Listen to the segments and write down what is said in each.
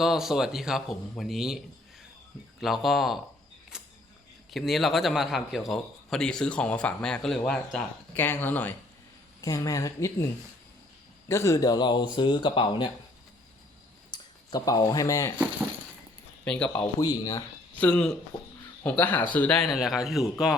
ก็สวัสดีครับผมวันนี้ เราก็ คลิปนี้เราก็จะมาทำเกี่ยวกับพอดีซื้อของมาฝากแม่ก็เลยว่าจะแกล้งแล้วหน่อย แกล้งแม่สักนิดหนึ่งก็คือเดี๋ยวเราซื้อกระเป๋าเนี่ย กระเป๋าให้แม่ เป็นกระเป๋าผู้หญิงนะซึ่งผมก็หาซื้อได้ในราคาที่ถูกก็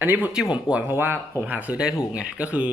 อันนี้ที่ผมอวดเพราะว่าผมหาซื้อได้ถูกไงก็คือ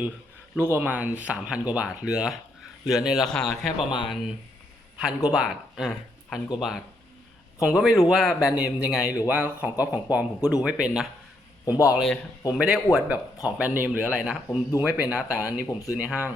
ลูกประมาณสามพันกว่าบาทเหลือ เหลือในราคาแค่ประมาณ พันกว่าบาทอะพันกว่าบาท ผมก็ไม่รู้ว่าแบรนด์เนมยังไง หรือว่าของก๊อปของปลอมผมก็ดูไม่เป็นนะ ผมบอกเลย ผมไม่ได้อวดแบบของแบรนด์เนมหรืออะไรนะ ผมดูไม่เป็นนะ แต่อันนี้ผมซื้อในห้าง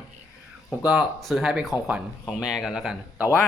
ผมก็ซื้อให้เป็นของขวัญของแม่กันแล้วกัน แต่ว่า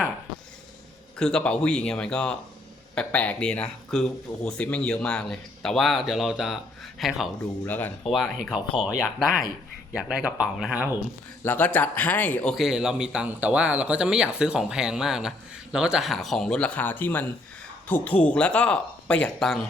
คือกระเป๋าผู้หญิงเนี่ยมันก็แปลกๆดีนะ คือโอ้โหซิปแม่งเยอะมากเลย แต่ว่าเดี๋ยวเราจะให้เขาดูแล้วกัน เพราะว่าเห็นเขาขออยากได้ อยากได้กระเป๋านะฮะผมเราก็จัดให้โอเค เรามีตังค์แต่ว่าเราก็จะไม่อยากซื้อของแพงมากนะเราก็จะหาของลดราคาที่มันถูกๆแล้วก็ประหยัดตังค์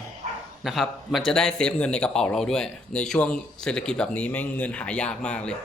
นะครับมันจะได้เซฟเงินในกระเป๋าเราด้วย ในช่วงเศรษฐกิจแบบนี้แม่งเงินหายากมากเลย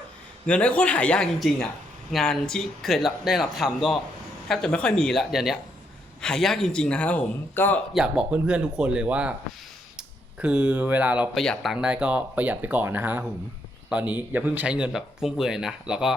เงินได้โคตรหายากจริง ๆ อะ งานที่เคยได้รับทำก็แทบจะไม่ค่อยมีแล้วเดี๋ยวนี้หายากจริง ๆ นะครับผมก็อยากบอกเพื่อนๆทุกคนเลยว่า คือเวลาเราประหยัดตังค์ได้ก็ประหยัดไปก่อนนะฮะผม ตอนนี้อย่าเพิ่งใช้เงินแบบฟุ่มเฟือยนะแล้วก็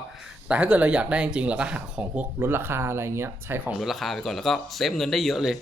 แต่ถ้าเกิดเราอยากได้จริงๆเราก็หาของพวกลดราคาอะไรเงี้ยใช้ของลดราคาไปก่อนแล้วก็เซฟเงินได้เยอะเลย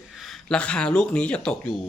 ราคาลูกนี้จะตกอยู่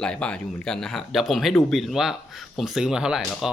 หลายบาทอยู่เหมือนกันนะฮะเดี๋ยวผมให้ดูบิลว่าผมซื้อมาเท่าไหร่แล้วก็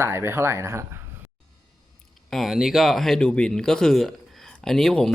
จ่ายไปเท่าไหร่นะฮะอ่านนี้ก็ให้ดูบินก็คือ อันนี้ผม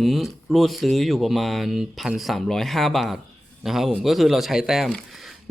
รูดซื้ออยู่ประมาณพันสามร้อยห้าบาทนะครับผมก็คือเราใช้แต้ม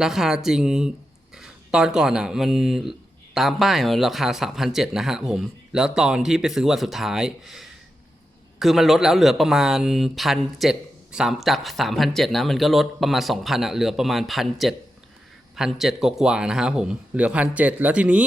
ราคาจริงตอนก่อนอะ มัน ตามป้ายราคาสามพันเจ็ดนะฮะผม แล้วตอนที่ไปซื้อวันสุดท้าย คือมันลดแล้วเหลือประมาณพันเจ็ดสามจากสามพันเจ็ดนะมันก็ลดประมาณสองพันอะเหลือประมาณพันเจ็ดพันเจ็ดกว่าๆนะฮะผมเหลือพันเจ็ดแล้วทีนี้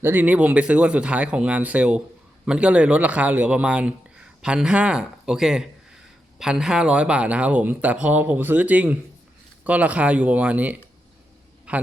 แล้วทีนี้ผมไปซื้อวันสุดท้ายของงานเซลล์ มันก็เลยลดราคาเหลือประมาณพันห้าโอเคพันห้าร้อยบาทนะครับผม แต่พอผมซื้อจริง ก็ราคาอยู่ประมาณนี้พั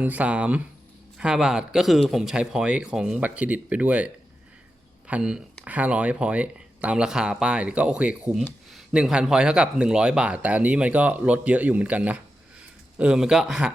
นสามห้าบาทก็คือผมใช้พอยต์ของบัตรเครดิตไปด้วยพันห้าร้อยพอยต์ตามราคาป้ายก็โอเคคุ้มหนึ่งพันพอยต์เท่ากับหนึ่งร้อยบาท แต่อันนี้มันก็ลดเยอะอยู่เหมือนกันนะเออมันก็หัก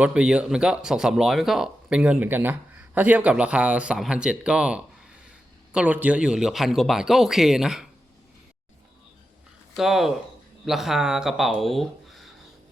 ลดไปเยอะมันก็สองสามร้อยมันก็เป็นเงินเหมือนกันนะ ถ้าเทียบกับราคาสามพันเจ็ดก็ ก็ลดเยอะอยู่เหลือพันกว่าบาทก็โอเคนะ ก็ราคากระเป๋า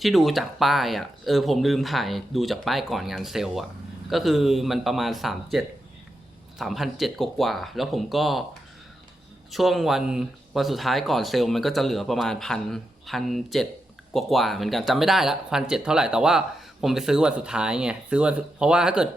ที่ดูจากป้ายอะ เออผมลืมถ่ายดูจากป้ายก่อนงานเซลล์อะ ก็คือมันประมาณสามเจ็ดสามพันเจ็ดกว่า แล้วผมก็ช่วงวันวันสุดท้ายก่อนเซลล์มันก็จะเหลือประมาณพันพันเจ็ดกว่าๆเหมือนกันจำไม่ได้ละพันเจ็ดเท่าไหร่แต่ว่าผมไปซื้อวันสุดท้ายไงซื้อวันเพราะว่าถ้าเกิด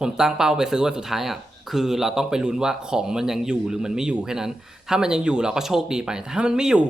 ผมตั้งเป้าไปซื้อวันสุดท้ายอะคือเราต้องไปลุ้นว่าของมันยังอยู่หรือมันไม่อยู่แค่นั้น ถ้ามันยังอยู่เราก็โชคดีไปแต่ถ้ามันไม่อยู่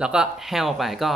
เราก็แห้วไปก็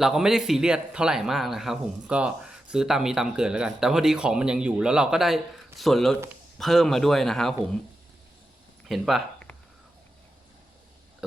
เราก็ไม่ได้ซีเรียสเท่าไหร่มากนะครับผมก็ ซื้อตามมีตามเกิดแล้วกัน แต่พอดีของมันยังอยู่แล้วเราก็ได้ส่วนลดเพิ่มมาด้วยนะครับผมเห็นปะ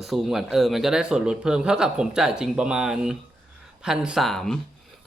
ซูมก่อนเออ มันก็ได้ส่วนลดเพิ่มเท่ากับผมจ่ายจริงประมาณพันสาม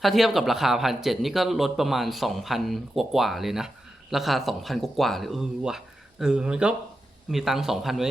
ถ้าเทียบกับราคาพันเจ็ดนี่ก็ลดประมาณสองพันกว่าๆเลยนะ ราคาสองพันกว่าๆเลยเออว่ะเออ มันก็มีตังสองพันไว้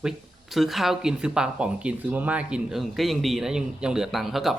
ไว้ซื้อข้าวกินซื้อปลาป๋องกินซื้อมาม่ากินเออก็ยังดีนะยังยังเหลือตังเท่ากับ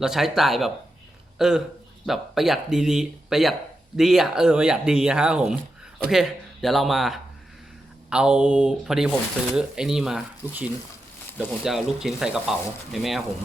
เราใช้จ่ายแบบ เออ แบบประหยัดดีๆประหยัดดีอะเออประหยัดดีอะฮะผม โอเค เดี๋ยวเรามา เอาพอดีผมซื้อไอ้นี่มาลูกชิ้น เดี๋ยวผมจะเอาลูกชิ้นใส่กระเป๋าในแม่ผม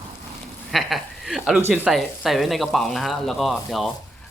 เอาลูกชิ้นใส่ใส่ไว้ในกระเป๋านะฮะแล้วก็เดี๋ยว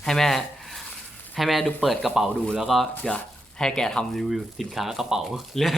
ให้แม่ ให้แม่ดูเปิดกระเป๋าดูแล้วก็เดี๋ยวให้แกทำรีวิวสินค้ากระเป๋าเลย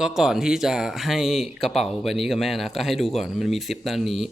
ก็ก่อนที่จะให้กระเป๋าใบนี้กับแม่นะ ก็ให้ดูก่อนมันมีซิปด้านนี้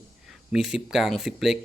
มีซิปกลางซิปเล็ก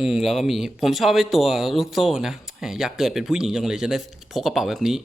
อืม แล้วก็มี ผมชอบไอ้ตัวลูกโซ่นะอยากเกิดเป็นผู้หญิงจังเลยจะได้พกกระเป๋าแบบนี้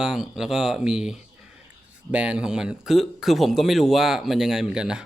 บ้างแล้วก็มีแบรนด์ของมัน คือคือผมก็ไม่รู้ว่ามันยังไงเหมือนกันนะ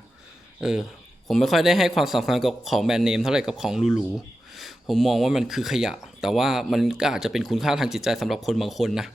เออ ผมไม่ค่อยได้ให้ความสำคัญกับของแบรนด์เนมเท่าไหร่กับของหรูๆผมมองว่ามันคือขยะ แต่ว่ามันก็อาจจะเป็นคุณค่าทางจิตใจสำหรับคนบางคนนะ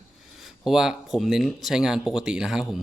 เพราะว่าผมเน้นใช้งานปกตินะฮะผม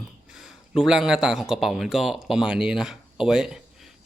รูปร่างหน้าตาของกระเป๋ามันก็ประมาณนี้นะเอาไว้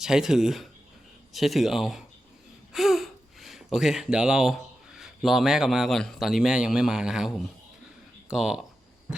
ใช้ถือ ใช้ถือเอา โอเค เดี๋ยวเรารอแม่กลับมาก่อน ตอนนี้แม่ยังไม่มานะครับผม ก็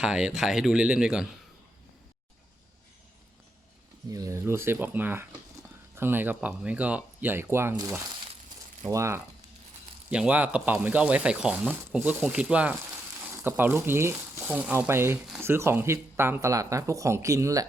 ถ่ายถ่ายให้ดูเล่นๆไปก่อน นี่เลยรูดซิปออกมา ข้างในกระเป๋ามันก็ใหญ่กว้างอยู่ว่ะเพราะว่า อย่างว่ากระเป๋ามันก็เอาไว้ใส่ของมั้ง ผมก็คงคิดว่ากระเป๋าลูกนี้คงเอาไปซื้อของที่ตามตลาดนะพวกของกินนั่นแหละ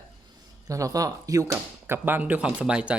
แล้วเราก็หิ้วกลับกลับบ้านด้วยความสบายใจ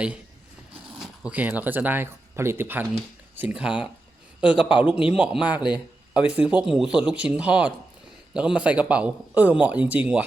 โอเค เราก็จะได้ผลิตภัณฑ์สินค้า เออกระเป๋าลูกนี้เหมาะมากเลย เอาไปซื้อพวกหมูสดลูกชิ้นทอด แล้วก็มาใส่กระเป๋า เออเหมาะจริง ๆ ว่ะ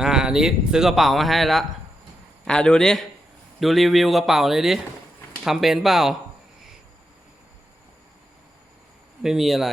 อ่าอันนี้ซื้อกระเป๋ามาให้ละอ่าดูดิ ดูรีวิวกระเป๋าเลยดิทำเป็นเปล่า ไม่มีอะไร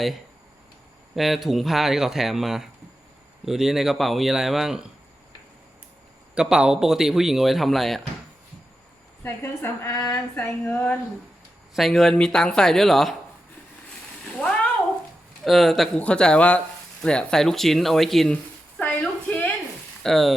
แค่ถุงผ้าที่เขาแถมมา ดูดิในกระเป๋ามีอะไรบ้าง กระเป๋าปกติผู้หญิงเอาไว้ทำอะไรอะใส่เครื่องสำอาง ใส่เงิน ใส่เงินมีตังค์ใส่ด้วยเหรอ ว้าว เออ แต่กูเข้าใจว่าเนี่ยใส่ลูกชิ้นเอาไว้กิน ใส่ลูกชิ้นเออ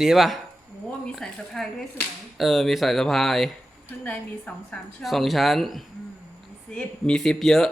ดีป่ะ โอ้มีสายสะพายด้วยสวยเออ มีสายสะพายข้างในมีสองสามช่องสองชั้น อืมมีซิป มีซิปเยอะ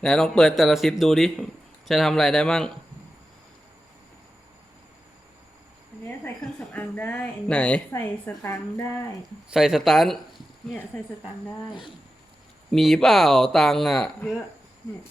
ไหนลองเปิดแต่ละซิปดูดิ จะทำอะไรได้บ้างอันเนี้ยใส่เครื่องสำอางได้อันไหน เนี้ยใส่สตังค์ได้ ใส่สตันท์เนี่ยใส่สตังค์ได้ มีเปล่าตังค์อะ เยอะ เนี่ย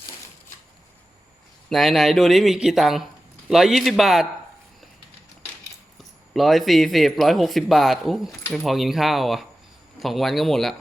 ไหนไหนดูดิมีกี่ตังค์ร้อยยี่สิบบาทร้อยสี่สิบร้อยหกสิบบาทอู้ไม่พอกินข้าวอะสองวันก็หมดละ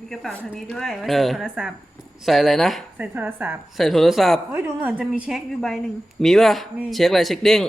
มีกระเป๋าทางนี้ด้วยไว้เอใส่อ โทรศัพท์ ใส่อะไรนะ ใส่โทรศัพท์ใส่โทรศัพท์ โอ้ยดูเหมือนจะมีเช็คอยู่ใบหนึ่ง มีป่ะ มี เช็คอะไรเช็คเด้ง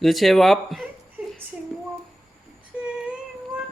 หรือเช็ควับ เช็คว่าเช็คว่า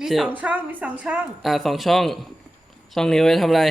มีเช็ค สองช่องมีสองช่องอ่าสองช่อง ช่องนี้ไว้ทำอะไร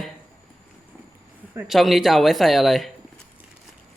เปิดช่องนี้จะเอาไว้ใส่อะไร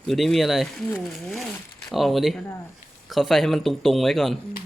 ดูดิมีอะไรโอ้โหเอาออกมาดิกระดาษเขาใส่ให้มันตรงๆไว้ก่อน อืม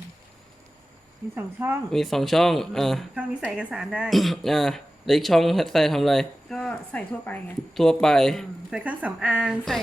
มีสองช่อง มีสองช่อง อ่า ช่องนี้ใส่เอกสารได้ อ่าแล้วอีกช่องใส่ทำอะไร ก็ใส่ทั่วไปไง ทั่วไปอืมใส่เครื่องสำอาง ใส่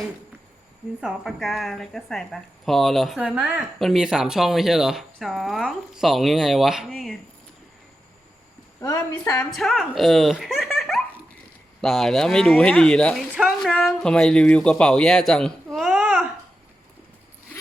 ดินสอปากกาอะไรก็ใส่ไปพอเหรอ สวยมาก มันมีสามช่องไม่ใช่เหรอสอง สองยังไงวะ นี่ไง เออ มีสามช่อง เออ ตายแล้วไม่ดูให้ดีแล้ว มีช่องหนึ่งทำไมรีวิวกระเป๋าแย่จัง โอ้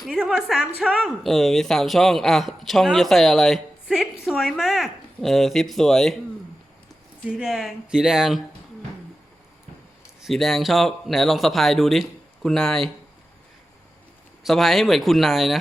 มีทั้งหมดสามช่อง เออ มีสามช่อง อะ ช่องแล้วจะใส่อะไร ซิปสวยมาก เออซิปสวย อืมสีแดงสีแดง อืมสีแดงชอบ ไหนลองสะพายดูดิ คุณนาย สะพายให้เหมือนคุณนายนะ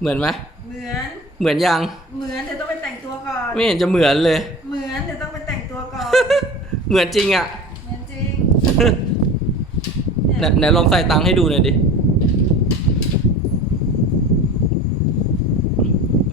เหมือนไหมเหมือน เหมือนยัง เหมือนแต่ต้องไปแต่งตัวก่อน ไม่เห็นจะเหมือนเลย เหมือนแต่ต้องไปแต่งตัวก่อน เหมือนจริงอะ่ ไหนไหนลองใส่ตังค์ให้ดูหน่อยดิ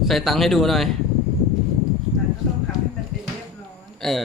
ใส่ตังค์ให้ดูหน่อย ตังก็ต้องพับให้มันเป็นเรียบร้อยเออ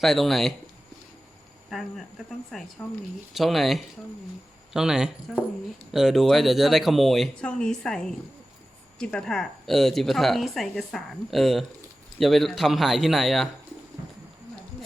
ใส่ตรงไหน ตังอะก็ต้องใส่ช่องนี้ ช่องไหน ช่องนี้ ช่องไหน ช่องนี้ เออ ดูไว้เดี๋ยวจะได้ขโมย ช่องนี้ใส่จิปาถะเออ จิปาช่อถะงนี้ใส่เอกสาร เออ อย่าไปทำหายที่ไหนอะ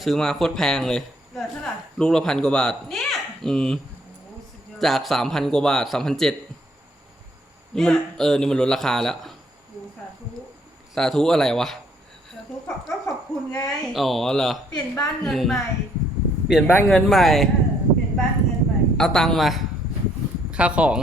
ซื้อมาโคตรแพงเลย เหลือเท่าไหร่ลูกละพันกว่าบาท เนี่ยอืม โอ้สุดยอดจากสามพันกว่าบาทสามพันเจ็ดนี่มันเนี่ยเออ นี่มันลดราคาแล้ว โอ้สาธุสาธุอะไรวะ สาธุขอบก็ขอบคุณไง อ๋อเหรอ เปลี่ยนบ้านเงินอืมใหม่เปลี่ยนบ้านเงินใหม่ เออเปลี่ยนบ้านเงินใหม่เอาตังค์มา ค่าของ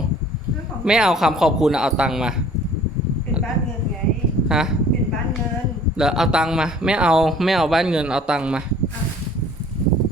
เรื่องของไม่เอาคำขอบคุณอะเอาตังค์มา เปลี่ยนบ้านเงินไง ฮะ เปลี่ยนบ้านเงินเดี๋ยวเอาตังค์มา ไม่เอา ไม่เอาบ้านเงิน เอาตังค์มา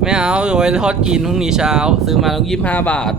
ไม่เอาเอาไว้ทอดกินพรุ่งนี้เช้า ซื้อมาต้องยี่สิบห้าบาท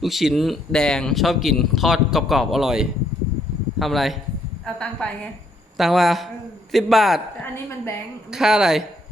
ลูกชิ้นแดงชอบกินทอดกรอบๆอร่อยทำอะไร เอาตังค์ไปไงตังค์มาเออสิบบาท แต่อันนี้มันแบงค์ค่าอะไร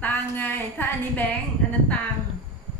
ตังค์ไง ถ้าอันนี้แบงค์อันนั้นตังค์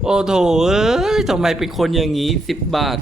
โอ้โถเอ้ยทำไมเป็นคนอย่างนี้สิบบาท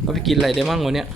เอาไปกินอะไรได้บ้างวะเนี่ย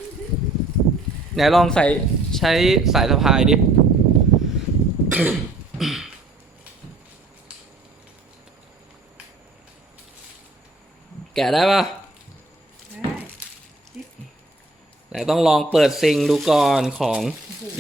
ไหนลองใส่ใช้สายสะพายดิ แกะได้ปะได้ไหนต้องลองเปิดซิงดูก่อนของ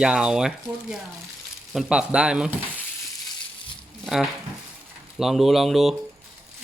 ยาวไหมโคตรยาว มันปรับได้มั้ง อะ ลองดูลองดู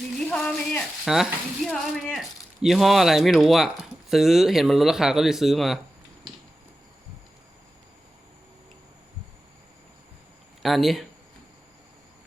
มียี่ห้อไหมเนี่ย ฮะ มียี่ห้อไหมเนี่ย ยี่ห้ออะไรไม่รู้อะซื้อเห็นมันลดราคาก็เลยซื้อมา อ่านนี้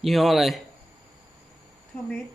ยี่ห้ออะไรโทมิด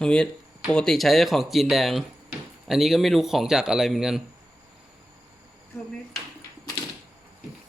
ทวิต ปกติใช้ของจีนแดง อันนี้ก็ไม่รู้ของจากอะไรเหมือนกันเทอร์มิส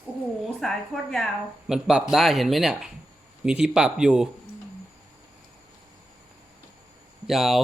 โอ้โห สายโคตรยาว มันปรับได้เห็นไหมเนี่ย มีที่ปรับอยู่ ยาว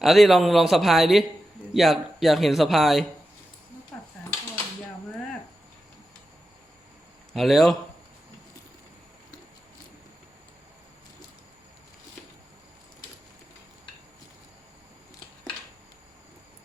เอาสิลองลองสะพายดิ อยากอยากเห็นสะพายต้องปรับสายก่อนยาวมาก เอาเร็ว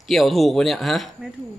เกี่ยวถูกปะเนี่ยฮะ ไม่ถูก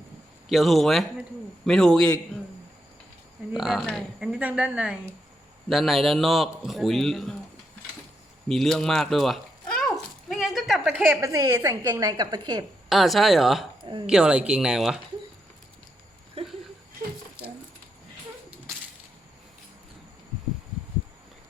เกี่ยวถูกไหม ไม่ถูกไม่ถูกอีก อืมอันนี้ด้านใน ตาย อันนี้ต้องด้านในด้านในด้านนอกโอ้ยด้านในด้านนอกมีเรื่องมากด้วยวะอ้าวไม่งั้นก็กลับตะเข็บไปสิใส่กางเกงในกลับตะเข็บ อ่าใช่เหรอ เออ เกี่ยวอะไรเกงในวะ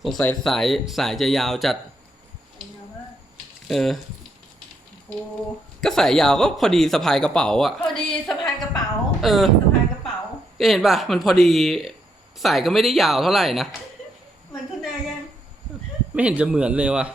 สงสัยสายสายจะยาวจัดยาวมากเออ โอ้ ก็สายยาวก็พอดีสะพายกระเป๋าอะ พอดีสะพายกระเป๋าเออ สะพายกระเป๋า ก็เห็นป่ะ มันพอดีสายก็ไม่ได้ยาวเท่าไหร่นะเหมือนทุนายยังไม่เห็นจะเหมือนเลยว่ะ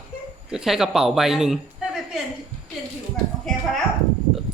ก็แค่กระเป๋าใบหนึ่งให้ไปเปลี่ยนเปลี่ยนผิวกันโอเคพอแล้ว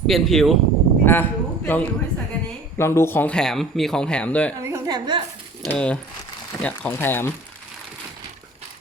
เปลี่ยนผิว เปลี่ยอะนผิวเปลี่ลยอนงผิวให้สวยกว่านี้ลองดูของแถม มีของแถมด้วยอะมีของแถมด้วยเออ เนี่ยของแถม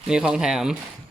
มีของแถมว้าว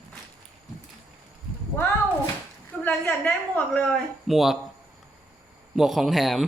กำลังอยากได้หมวกเลย หมวก หมวกของแถม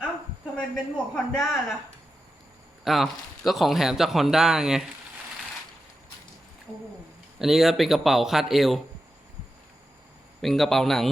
เอ้าทำไมเป็นหมวกฮอนด้าล่ะ อ้าว ก็ของแถมจากฮอนด้าไง โอ้โห อันนี้ก็เป็นกระเป๋าคาดเอว เป็นกระเป๋าหนัง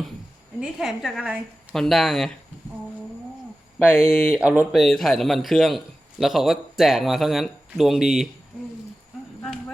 อันนี้แถมจากอะไร ฮอนด้าไง โอ้ไปเอารถไปถ่ายน้ำมันเครื่อง แล้วเขาก็แจกมาซะงั้น ดวงดี อืมอะอะ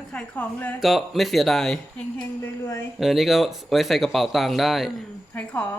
ไว้ขายของเลยก็ไม่เสียดายเฮงๆรวยเออนี่ก็ไว้ใส่กระเป๋าตังค์ได้ๆอืมขายของ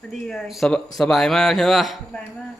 พอดีเลยสบสบายมากใช่ป่ะสบายมาก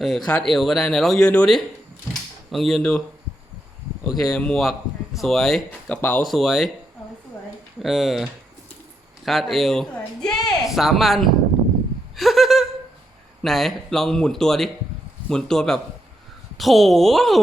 เออคาดเอวก็ได้ไหนลองยืนดูดิลองยืนดู โอเคหมวกสวยกระเป๋าสวย เอาสวยเออคาดเอวสวยเย่สามอัน ไหน ลองหมุนตัวดิ หมุนตัวแบบ โถ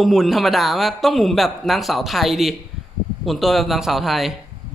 หมุนธรรมดามากต้องหมุนแบบนางสาวไทยดิ หมุนตัวแบบนางสาวไทย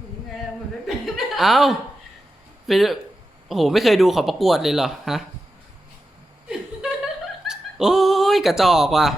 หมุนยังไงล่ะหมุนไม่เป็นเอ้าไปโอ้โห ไม่เคยดูเขาประกวดเลยเหรอ ฮะ โอ้ย กระจอกว่ะ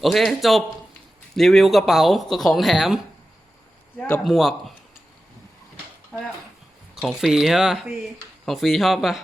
โอเค จบ รีวิวกระเป๋ากับของแถม กับหมวกพอแล้วของฟรีใช่ปะฟรี ของฟรีชอบปะ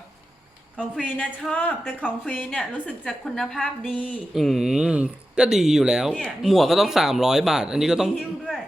ของฟรีเนี่ยชอบ แต่ของฟรีเนี่ยรู้สึกจะคุณภาพดี อืม ก็ดีอยู่แล้ว เนี่ยมี หมวกก็ต้องสามร้อยบาท อันนี้ก็ต้องมีหิ้วด้วย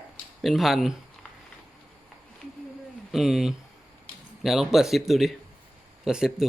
เป็นพัน มีหิ้วด้วย อืมเดี๋ยวลองเปิดซิปดูดิ เปิดซิปดู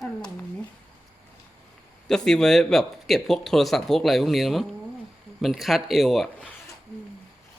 อะไรเนี่ยก็ซิปไว้แบบเก็บพวกโทรศัพท์พวกอะไรพวกนี้นะมั้ง โอ้มันคาดเอวอะอืม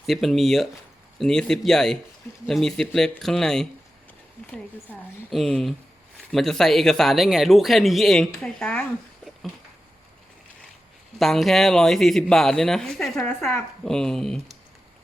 ซิปมันมีเยอะ อันนี้ซิปใหญ่ แล้วมีซิปเล็กข้างใน ใส่เอกสาร อืม มันจะใส่เอกสารได้ไง ลูกแค่นี้เอง ใส่ตังค์ตังค์แค่ร้อยสี่สิบาทเนี่ยนะนี่ใส่โทรศัพท์ อืม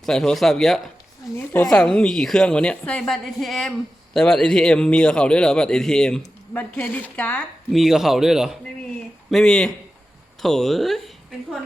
ใส่โทรศัพท์เยอะ อันนี้โทรศัพท์มันมีกี่เครื่องวะเนี่ย ใส่บัตร ATM แต่บัตร ATM มีกับเขาด้วยเหรอ บัตร ATM บัตรเครดิตการ์ด มีกับเขาด้วยเหรอ ไม่มี ไม่มี โถเอ้ยเป็นคน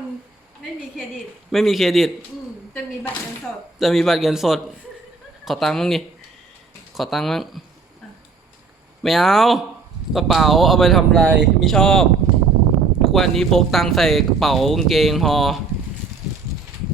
ไม่มีเครดิต ไม่มีเครดิต อืมจะมีบัตรเงินสด จะมีบัตรเงินสด ขอตังค์บ้างดิขอตังค์บ้างอะ ไม่เอากระเป๋าเอาไปทำอะไรไม่ชอบทุกวันนี้พกตังค์ใส่กระเป๋ากางเกงพอ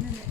นั่นแหละ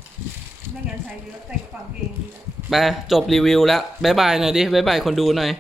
ไม่งั้นใช้เยอะใส่กระเป๋าเองดีแล้วไปจบรีวิวแล้วบายบายหน่อยดิบายบายคนดูหน่อย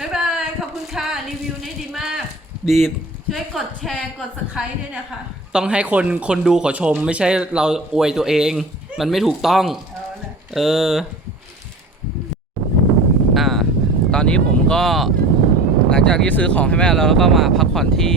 บ๊ายบาย ขอบคุณค่ะ รีวิวนี้ดีมาก ดี ช่วยกดแชร์กด subscribe ด้วยนะคะ ต้องให้คนคนดูขอชม ไม่ใช่เราอวยตัวเอง มันไม่ถูกต้อง เออ อ่า ตอนนี้ผมก็หลังจากที่ซื้อของให้แม่แล้วแล้วก็มาพักผ่อนที่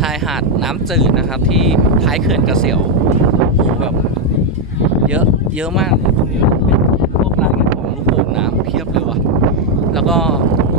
ชายหาดน้ำจืดนะครับ ที่ท้ายเขื่อนกระเสียวแบบเยอะเยอะมากเลยตรงนี้เป็นพวกร้านขายของลูกโป่งน้ำเพียบเลยว่ะแล้วก็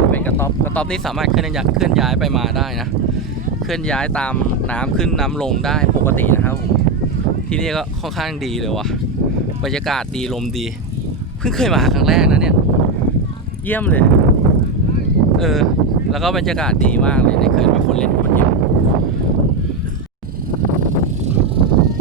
เป็นกระต๊อบกระต๊อบนี่สามารถเคลื่อนย้ายเคลื่อนย้ายไปมาได้นะ เคลื่อนย้ายตามน้ำขึ้นน้ำลงได้ปกตินะครับผมที่นี่ก็ค่อนข้างดีเลยว่ะบรรยากาศดีลมดี เพิ่งเคยมาครั้งแรกนะเนี่ย เยี่ยมเลย เออ แล้วก็บรรยากาศดีมากเลยในเขื่อนมาคนเล่นคนเยอะ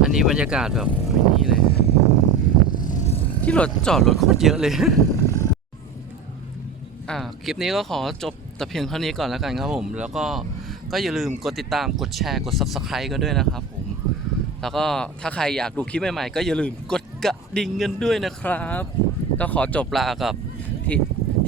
อันนี้บรรยากาศแบบนี่เลย ที่รถจอดรถโคตรเยอะเลย อ่าคลิปนี้ก็ขอจบแต่เพียงเท่านี้ก่อนแล้วกันครับผม แล้วก็ ก็อย่าลืมกดติดตามกดแชร์กด subscribe กันด้วยนะครับผม แล้วก็ถ้าใครอยากดูคลิปใหม่ๆ ก็อย่าลืมกดกระดิ่งกันด้วยนะครับ ก็ขอจบลากับที่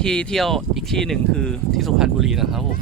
ที่เที่ยวอีกที่หนึ่งคือที่สุพรรณบุรีนะครับผม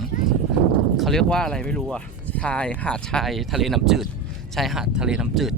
เขาเรียกว่าอะไรไม่รู้อะชายหาดชายทะเลน้ำจืดชายหาดทะเลน้ำจืด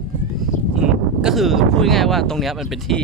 ก็คือพูดง่ายๆว่าตรงนี้มันเป็นที่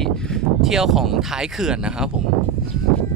เที่ยวของท้ายเขื่อนนะครับผม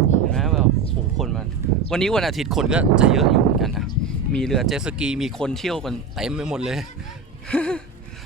เห็นไหมแบบโอ้โหคนมัน วันนี้วันอาทิตย์คนก็จะเยอะอยู่ มีเรือเจ็ตสกีมีคนเที่ยวกันเต็มไปหมดเลย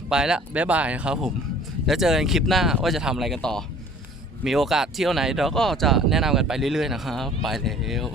ไปละบ๊ายบายครับผม แล้วเจอกันคลิปหน้าว่าจะทำอะไรกันต่อ มีโอกาสเที่ยวไหนเราก็จะแนะนำกันไปเรื่อยๆนะครับ ไปแล้ว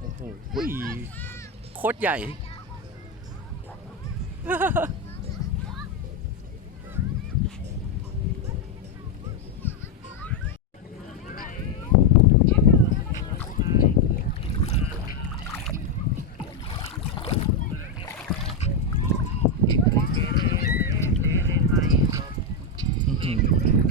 โอ้โหโคตรใหญ่